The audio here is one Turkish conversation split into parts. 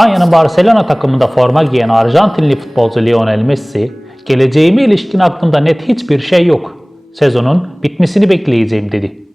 İspanya'nın Barcelona takımında forma giyen Arjantinli futbolcu Lionel Messi, geleceğime ilişkin aklımda net hiçbir şey yok. Sezonun bitmesini bekleyeceğim dedi.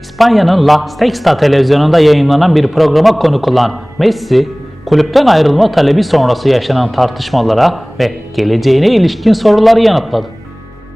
İspanya'nın La Sexta televizyonunda yayınlanan bir programa konuk olan Messi, kulüpten ayrılma talebi sonrası yaşanan tartışmalara ve geleceğine ilişkin soruları yanıtladı.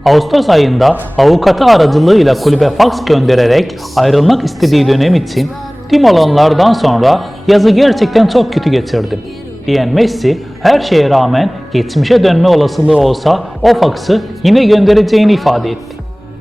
Ağustos ayında avukatı aracılığıyla kulübe faks göndererek ayrılmak istediği dönem için tüm olanlardan sonra yazı gerçekten çok kötü geçirdim diyen Messi her şeye rağmen geçmişe dönme olasılığı olsa o faksı yine göndereceğini ifade etti.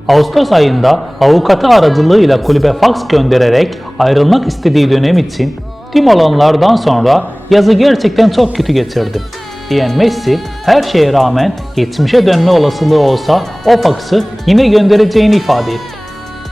Ağustos ayında avukatı aracılığıyla kulübe faks göndererek ayrılmak istediği dönem için tüm olanlardan sonra yazı gerçekten çok kötü geçirdim diyen Messi her şeye rağmen geçmişe dönme olasılığı olsa o faksı yine göndereceğini ifade etti.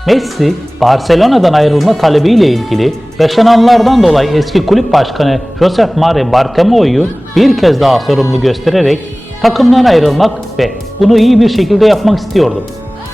Messi, Barcelona'dan ayrılma talebiyle ilgili yaşananlardan dolayı eski kulüp başkanı Josep Maria Bartomeu'yu bir kez daha sorumlu göstererek takımdan ayrılmak ve bunu iyi bir şekilde yapmak istiyordum.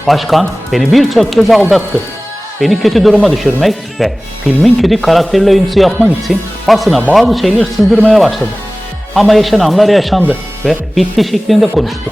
Başkan beni birçok kez aldattı. Beni kötü duruma düşürmek ve filmin kötü karakterli oyuncusu yapmak için basına bazı şeyler sızdırmaya başladı. Ama yaşananlar yaşandı ve bitti şeklinde konuştu.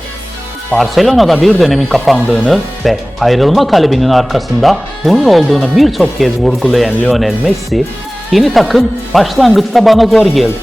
Barcelona'da bir dönemin kapandığını ve ayrılma talebinin arkasında bunun olduğunu birçok kez vurgulayan Lionel Messi, yeni takım başlangıçta bana zor geldi.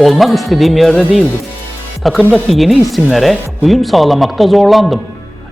Olmak istediğim yerde değildim. Takımdaki yeni isimlere uyum sağlamakta zorlandım.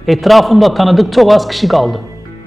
Etrafımda tanıdık çok az kişi kaldı.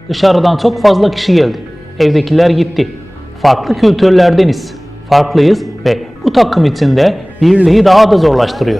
Dışarıdan çok fazla kişi geldi. Evdekiler gitti. Farklı kültürlerdeniz. Farklıyız ve bu takım içinde birliği daha da zorlaştırıyor.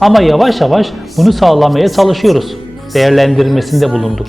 Ama yavaş yavaş bunu sağlamaya çalışıyoruz. Değerlendirmesinde bulunduk.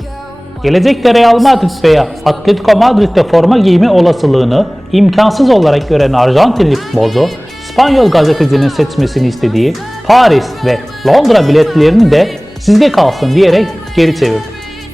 Gelecekte Real Madrid veya Atletico Madrid'de forma giyme olasılığını imkansız olarak gören Arjantinli futbolcu, İspanyol gazetecinin seçmesini istediği Paris ve Londra biletlerini de sizde kalsın diyerek geri çevirdi.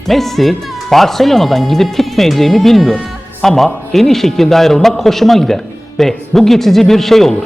Messi, Barcelona'dan gidip gitmeyeceğimi bilmiyor ama en iyi şekilde ayrılmak hoşuma gider ve bu geçici bir şey olur.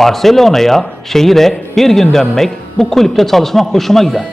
Barcelona'ya, şehire bir gün dönmek, bu kulüpte çalışmak hoşuma gider.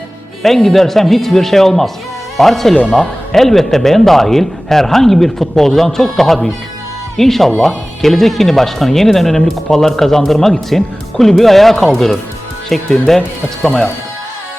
Ben gidersem hiçbir şey olmaz. Barcelona elbette ben dahil herhangi bir futbolcudan çok daha büyük. İnşallah gelecek yeni başkanı yeniden önemli kupalar kazandırmak için kulübü ayağa kaldırır şeklinde açıklama yaptı.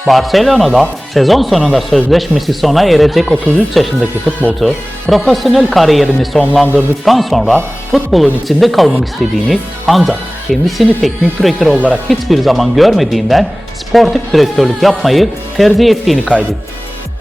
Barcelona'da sezon sonunda sözleşmesi sona erecek 33 yaşındaki futbolcu, profesyonel kariyerini sonlandırdıktan sonra futbolun içinde kalmak istediğini ancak kendisini teknik direktör olarak hiçbir zaman görmediğinden sportif direktörlük yapmayı tercih ettiğini kaydetti.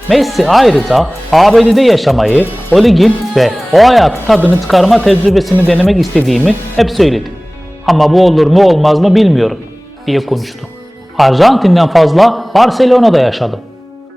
Messi ayrıca ABD'de yaşamayı, o ligin ve o hayatın tadını çıkarma tecrübesini denemek istediğimi hep söyledi. Ama bu olur mu olmaz mı bilmiyorum diye konuştu. Arjantin'den fazla Barcelona'da yaşadım.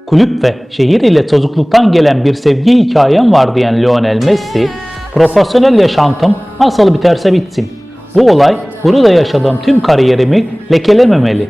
Kulüp ve şehir ile çocukluktan gelen bir sevgi hikayem var diyen Lionel Messi, profesyonel yaşantım nasıl biterse bitsin. Bu olay burada yaşadığım tüm kariyerimi lekelememeli.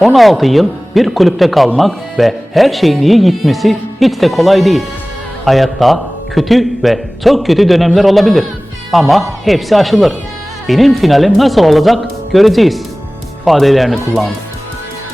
16 yıl bir kulüpte kalmak ve her şeyin iyi gitmesi hiç de kolay değil. Hayatta kötü ve çok kötü dönemler olabilir ama hepsi aşılır. Benim finalim nasıl olacak göreceğiz ifadelerini kullandı.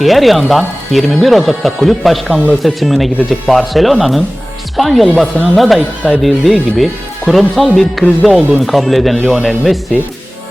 Diğer yandan 21 Ocak'ta kulüp başkanlığı seçimine gidecek Barcelona'nın İspanyol basınında da iddia edildiği gibi kurumsal bir krizde olduğunu kabul eden Lionel Messi,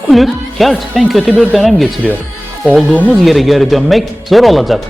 kulüp gerçekten kötü bir dönem geçiriyor. Olduğumuz yere geri dönmek zor olacak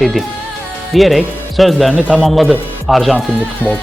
dedi. Diyerek sözlerini tamamladı Arjantinli futbolcu.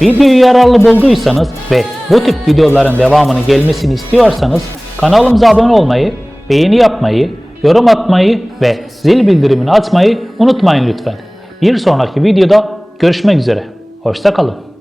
Videoyu yararlı bulduysanız ve bu tip videoların devamını gelmesini istiyorsanız kanalımıza abone olmayı, beğeni yapmayı, yorum atmayı ve zil bildirimini açmayı unutmayın lütfen. Bir sonraki videoda görüşmek üzere. Hoşçakalın.